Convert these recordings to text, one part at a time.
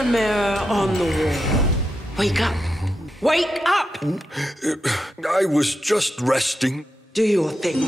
a mirror on the wall. Wake up. Wake up! I was just resting. Do your thing.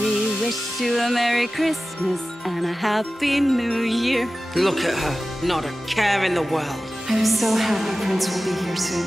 We wish you a Merry Christmas and a Happy New Year. Look at her. Not a care in the world. I'm so happy Prince will be here soon.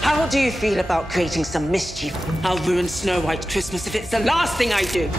How do you feel about creating some mischief? I'll ruin Snow White's Christmas if it's the last thing I do.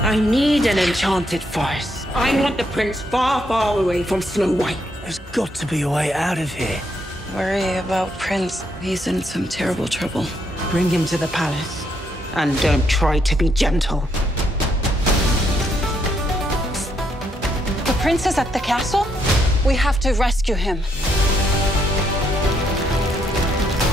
I need an enchanted forest. I want the prince far, far away from Snow White. There's got to be a way out of here. Worry about Prince. He's in some terrible trouble. Bring him to the palace. And don't try to be gentle. The prince is at the castle. We have to rescue him.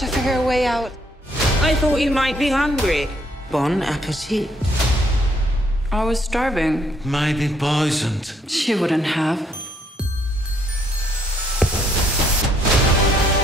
To figure a way out. I thought you might be hungry. Bon appetit. I was starving. Maybe poisoned. She wouldn't have.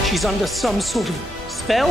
She's under some sort of spell?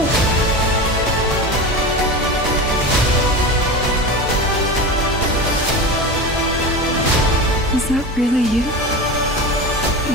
Is that really you?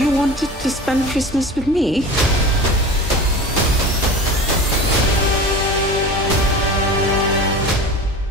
You wanted to spend Christmas with me?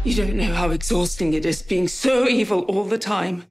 You don't know how exhausting it is being so evil all the time.